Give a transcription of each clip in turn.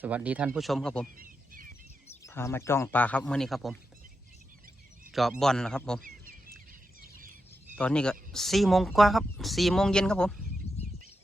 สวัสดีท่านผู้ชมครับผม พามาจ้องปลาครับเมื่อนี้ครับผม จอบบอลแล้วครับผม ตอนนี้ก็สี่โมงกว่าครับสี่โมงเย็นครับผม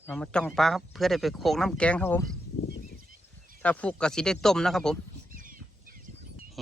เรามาจ้องปลาครับเพื่อได้ไปโขกน้ำแกงครับผม ถ้าฟุกก็สิได้ต้มนะครับผมแห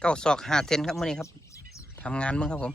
เก้าศอกห้าเซนครับเมื่อนี้ครับทำงานมึงครับผม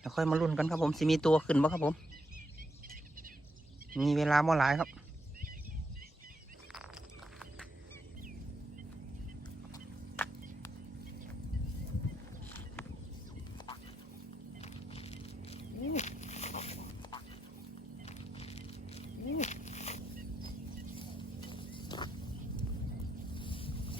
แล้วค่อยมาลุ้นกันครับผมสิมีตัวขึ้นบ่ครับผม มีเวลาเมื่อหลายครับ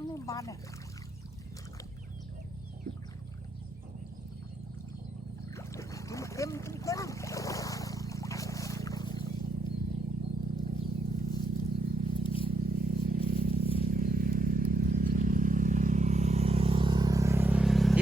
ย้ำนี่บานเนี่ยเต็มเต็มเต็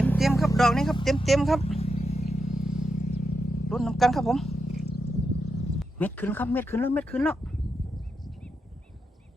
มเต็มครับดอกนี้ครับเต็มเต็มครับรุ่นน้ำกันครับผม เม็ดขึ้นครับเม็ดขึ้นแล้วเม็ดขึ้นแล้ว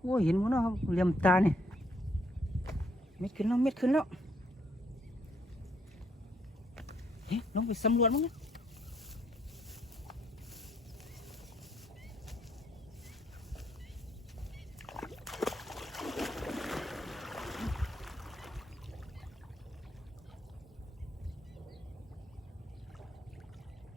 โอ้เห็นมั้งเนาะครับเหลี่ยมตาเนี่ย เม็ดขึ้นแล้วเม็ดขึ้นแล้วเฮ้ยน้องไปสำรวจมั้ง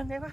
ทำไงวะ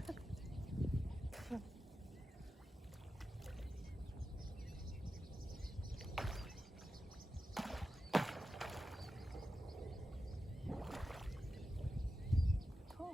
โถ่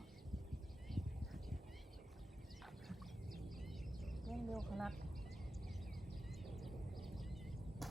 เร็วขนาด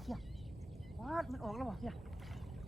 เฮียวาดมันออกแล้ววะเฮีย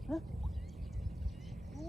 ฮะโอ้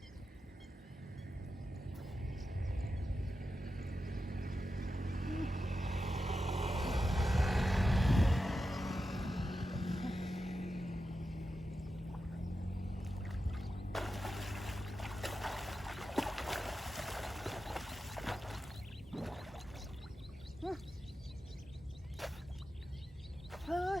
เฮ้ย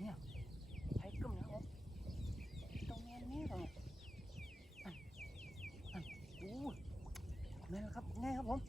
เนี่ยไอ้กลุ่มนะครับตรงนี้นี่ตรงนี้อันอันโอ้ยแม่นแล้วครับแน่ครับผม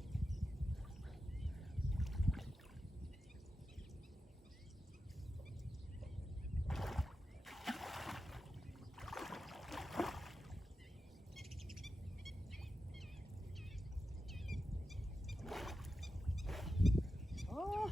โอ้ย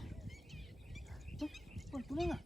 เฮ้ยคนตัวนึงอะ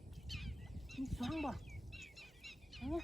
มีสองบ่เฮ้ย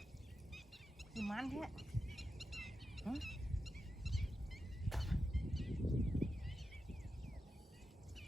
สิมันแท้ฮะ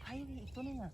ใคร นี่อีกตัวนึงอะ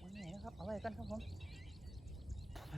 วันไหนนะครับ เอาไว้กันครับผม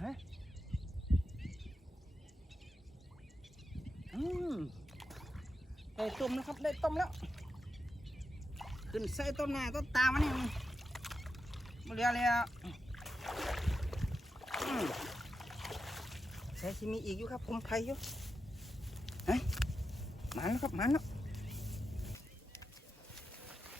ฮะอืมได้ต้มนะครับ ได้ต้มแล้ว ขึ้นใส่ต้นหน้าต้นตามันนี่มาเรียเลยอะใส่ที่มีอีกอยู่ครับผมไผ่อยู่เฮ้ยมันแล้วครับมันแล้ว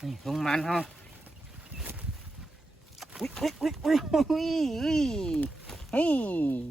นี่ลงมันเฮาอุ้ยอุ้ยอุ้ยอุ้ยอุ้ยอุ้ยเฮ้ย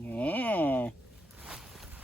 แหม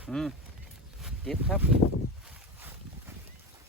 อืมเจ็บครับ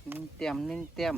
หนึ่งเต็มหนึ่งเต็ม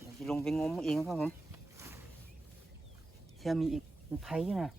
เดี๋ยวจะลงไปงมเองครับผมเชื่อมีอีกมีไผ่ด้วยนะ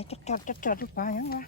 ายจัดจัดจัดจัดทุกปลายังวะ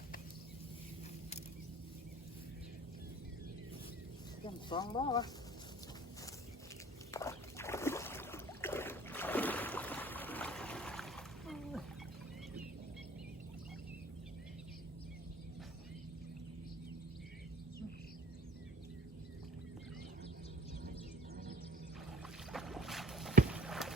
เตรียม สองบ่วะ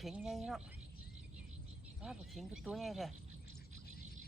เป็นเข็งไงเนาะอ้าวปลาเข็งคือตัวใหญ่แท้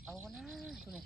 เอากันนะตัวนี้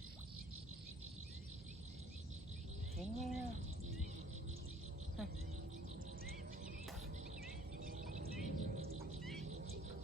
เข็งไงนะฮะ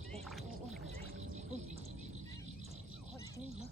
โอ้โอ้โอ้โอ้โอ้ยเข็งนะ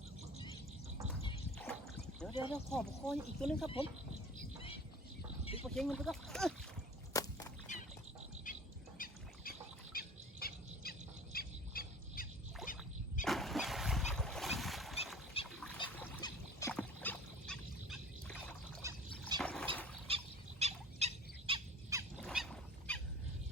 เดี๋ยวเดี๋ยวขอปลาคออีกตัวหนึงครับผมอีกปลาเข็งมันไปครับเอ้ย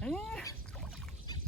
เอ๊ะ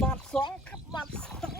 บาทสองครับบาทสอง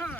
ฮ่า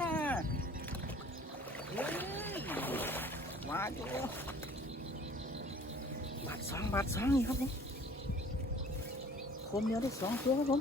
ฮ่าเฮ้ยมาอยู่บาทสองบาทสองนี่ครับผมคนเดียวได้สองตัวครับผม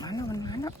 มาแล้วมันมาแล้ว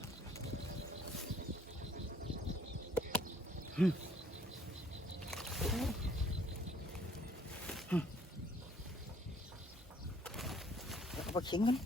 เอาไปเข็งกัน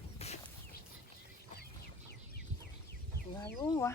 งาอยู่วะ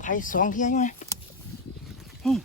ไทยสองเทียอยู่ไหมอืม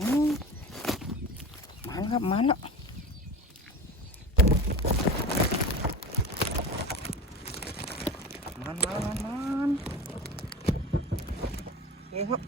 อืมมัน ครับมันแล้วมันมันมันมันโอเคครับ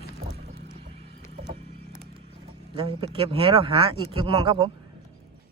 เดี๋ยวไปเก็บแหแล้วหาอีกเก็บมองครับผม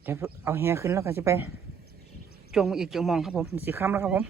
เดี๋ยวเอาแหขึ้นแล้วก็จะไปจงอีกจังมองครับผมสีคำแล้วครับผม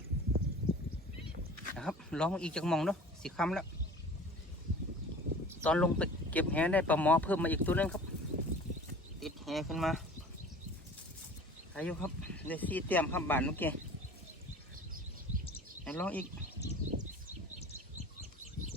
นะครับลองอีกจังมองเนาะสีคำแล้ว ตอนลงไปเก็บแหได้ปลาหมอเพิ่มมาอีกตัวนึงครับ ติดแหขึ้นมาอายุครับได้ซี่เตรียมครับบานเมื่อกี้ไหนลองอีก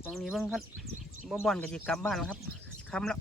ตรงนี้เบ้างครับบ่บอลกับจีกลับบ้านแล้วครับคำแล้ว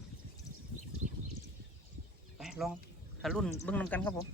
ไปลองหารุ่นเบิ้งนำกันครับผม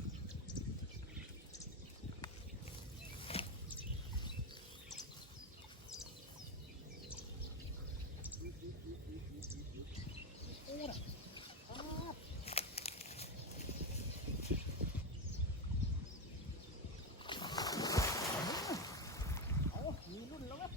เอามีรุ่นแล้วครับ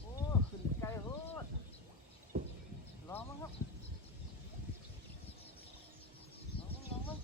โอ้ขึ้นไกลโหดรอมั้งครับ ลองลองลอง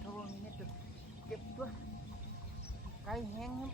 โทรนี่จะเก็บตัว ไก่แห้งครับ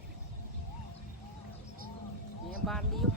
เนี่ยบานดีอยู่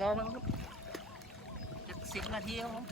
รอมันครับจะสิบนาทีครับผม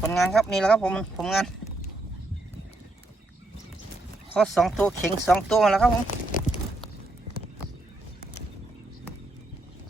ผลงานครับนี่แหละครับผมผลงานข้อสองตัวเข่งสองตัวแล้วครับผม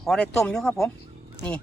อได้ต้มอยู่ครับผม นี่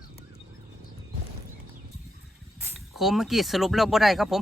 โคมเมื่อกี้สรุปแล้วบ่ได้ครับผม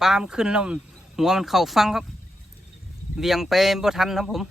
ปามขึ้นแล้วหัวมันเข่าฟังครับเบี่ยงไปบ่ทันครับผม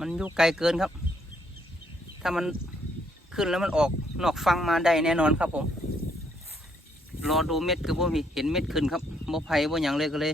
มันอยู่ไกลเกินครับ ถ้ามันขึ้นแล้วมันออกนอกฟังมาได้แน่นอนครับผม รอดูเม็ดก็บ่มีเห็นเม็ดขึ้นครับบ่ไผ่บ่หยังเลยก็เลย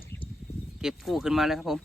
เก็บกู้ขึ้นมาเลยครับผม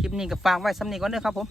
คลิปนี้ก็ฝากไว้สำนีก่อนเด้อครับผม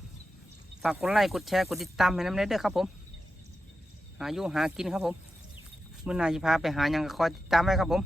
ฝากกดไลค์กดแชร์กดติดตามให้น้ำเนยเด้อครับผม หาอยู่หากินครับผมเมื่อนายจะพาไปหาอย่างก็คอยติดตามไว้ครับผม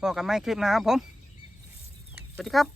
พบกันไม่คลิปหนะครับผมสวัสดีครับ